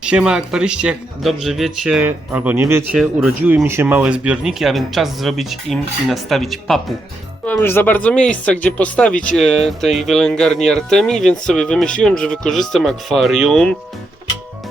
Siema akwaryści, jak dobrze wiecie, albo nie wiecie, urodziły mi się małe zbiorniki, a więc czas zrobić im i nastawić papu. Mam już za bardzo miejsca, gdzie postawić e, tej wylęgarni Artemi, więc sobie wymyśliłem, że wykorzystam akwarium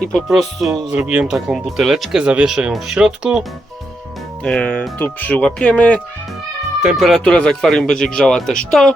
i po prostu zrobiłem taką buteleczkę, zawieszę ją w środku. E, tu przyłapiemy. Temperatura z akwarium będzie grzała też to.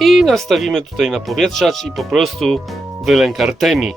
I nastawimy tutaj na powietrzacz i po prostu wylęk Artemi.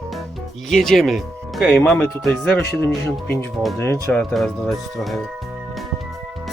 Jedziemy. Ok, mamy tutaj 0,75 wody. Trzeba teraz dodać trochę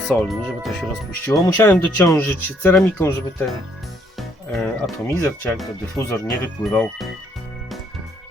soli, żeby to się rozpuściło. Musiałem dociążyć ceramiką, żeby ten e, atomizer, czy jak to dyfuzor nie wypływał.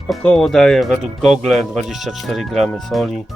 Około daje według Google 24 gramy soli.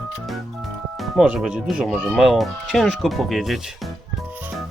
Może będzie dużo, może mało. Ciężko powiedzieć.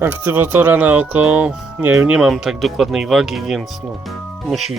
Aktywatora na oko. Nie, nie mam tak dokładnej wagi, więc no, musi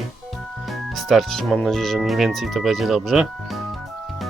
starczyć. Mam nadzieję, że mniej więcej to będzie dobrze.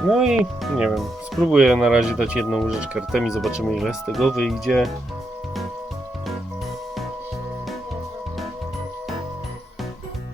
No i nie wiem, spróbuję na razie dać jedną łyżeczkę artemi, zobaczymy ile z tego wyjdzie.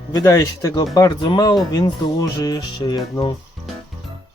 Wydaje się tego bardzo mało, więc dołożę jeszcze jedną.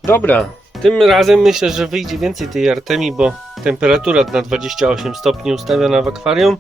Dobra, tym razem myślę, że wyjdzie więcej tej artemi, bo temperatura na 28 stopni ustawiona w akwarium.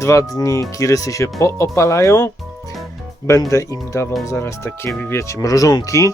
Dwa dni kirysy się poopalają. Będę im dawał zaraz takie, wiecie, mrożonki.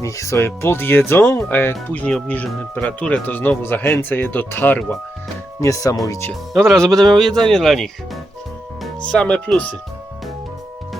Niech sobie podjedzą, a jak później obniżę temperaturę, to znowu zachęcę je do tarła. Niesamowicie. No teraz będę miał jedzenie dla nich. Same plusy.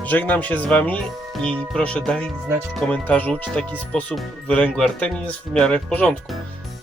Żegnam się z wami i proszę daj znać w komentarzu, czy taki sposób wylęgu Artemii jest w miarę w porządku.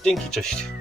Dzięki, cześć.